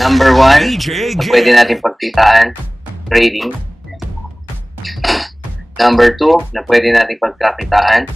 Number one, na pwede natin pagkitaan, trading. Number two, na pwede natin pagkakitaan,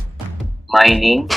mining,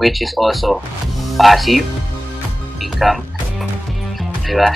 which is also passive income. Diba?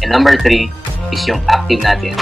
And number three is yung active natin,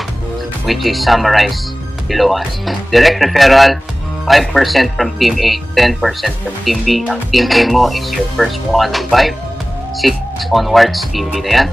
which is summarized below us. Direct referral, 5% from Team A, 10% from Team B. Ang Team A mo is your first 1 to 5. 6 onwards, Team B na yan.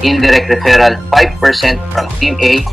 Indirect referral, 5% from Team A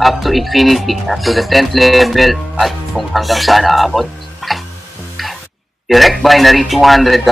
up to infinity, up to the 10th level at kung hanggang saan aabot. Direct binary, $200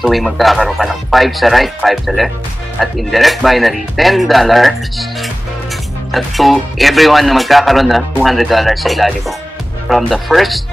tuwing magkakaroon ka ng 5 sa right, 5 sa left. At indirect binary, $10 at to everyone na magkakaroon ng $200 sa ilalim mo. From the first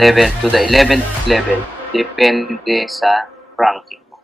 level to the 11th level, depende sa ranking mo.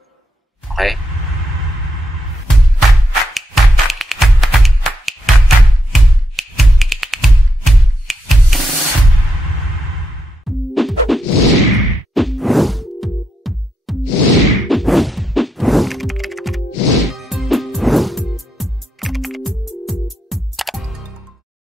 Okay?